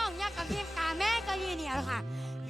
้องยักษ์กับพี่กาแม่ก็ยีเนี่ยแหละค่ะ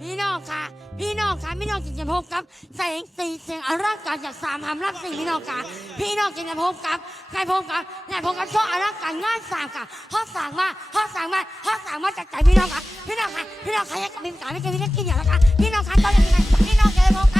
พี่น้องค่ะ พี่น้องค่ะพี่น้องจึงจะพบกับแสงสีเสียงอลังการจากสามหำรับสี่พี่น้องค่ะพี่น้องจึงจะพบกับใครพบกับใครพบกับช่วงอลังการงานสางค่ะฮอดสร้างมาฮอดสร้างมาฮอดสร้างมาจากใจพี่น้องค่ะพี่น้องค่ะพี่น้องค่ะยักษ์กับพี่กาไม่เคยมีนักกินอย่างละค่ะพี่น้องค่ะตอนนี้พี่น้องจะพบกับ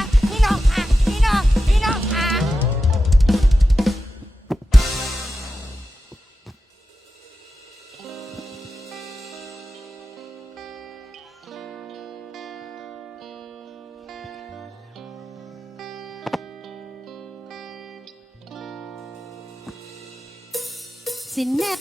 สินแนบ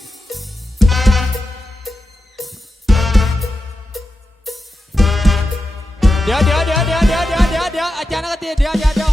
เดี๋ยวเดี๋ยวเดี๋ยวเดี๋ยวเดี๋ยวเดี๋ยวเดี๋ยวเดี๋ยวอาจารย์นักดนตรีเดี๋ยวเดี๋ยวเดี๋ยว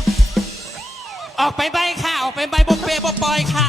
ออกไปใบค่ะ ออกไปใบบกเปย์บปล่อยค่ะ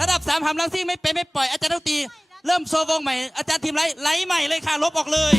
ระดับสามหำลังซิ่งไม่เป็นไม่ปล่อย อาจารย์นักดนตรีเริ่มโซวงใหม่ อาจารย์ทีมไรไลฟ์ใหม่เลยค่ะ ลบออกเลย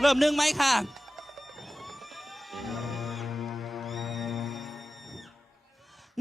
เริ่มหนึ่งไหมค่ะ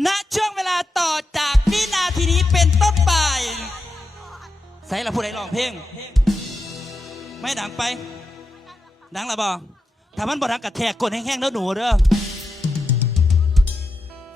ณช่วงเวลาต่อจากวินาทีนี้เป็นต้นไปใส่ละผู้ใดร้องเพลง ไม่ดังไป ดังละบอถ้ามันบ่ดังกระแทกกดแห้งๆแล้วหนูเด้อ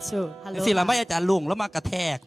ชูฮัลโหลสิละไม่อาจารย์ลุงแล้วมากระแทก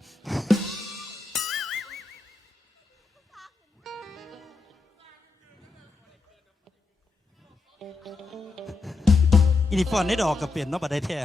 อินิฟอนได้ดอกกับเปลี่ยนเนอกบัดได้แท้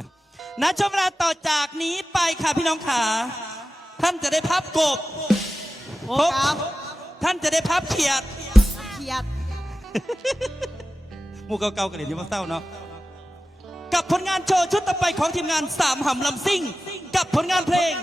ณช่วงเวลาต่อจากนี้ไปค่ะพี่น้องขาท่านจะได้พับกบโอ้ครับ ท่านจะได้พับเขียดเครียดหมูเก่าๆกันเดี๋ยวนี้มาเศร้าเนาะกับผลงานโชว์ชุดต่อไปของทีมงานสามหำลำซิ่ง กับผลงานเพลง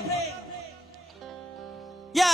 อย่า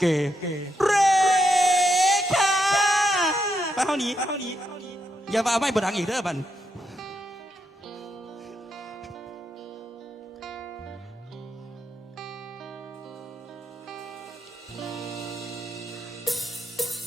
เกเรค่ะไปเท่านี้อย่ามาเอาไม่บดังอีกเด้อบัน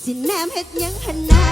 สิแนมเฮ็ดยังหันหน้า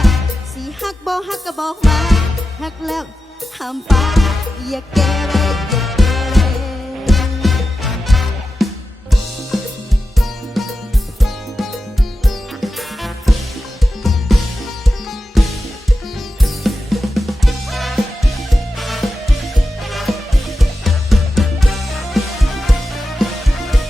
สิฮักบ่ฮักก็บอกมาฮักแล้วห้ามปาอย่าเกเร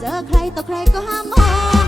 เจอใครต่อใครก็ห้ามมอง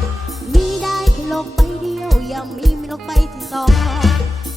มีได้แค่โลกใบเดียว อย่ามีไม่โลกใบที่สอง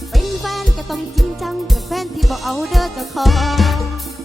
เป็นแฟนก็ต้องจริงจังกับแฟนที่บอกเอาเด้อเจะขออ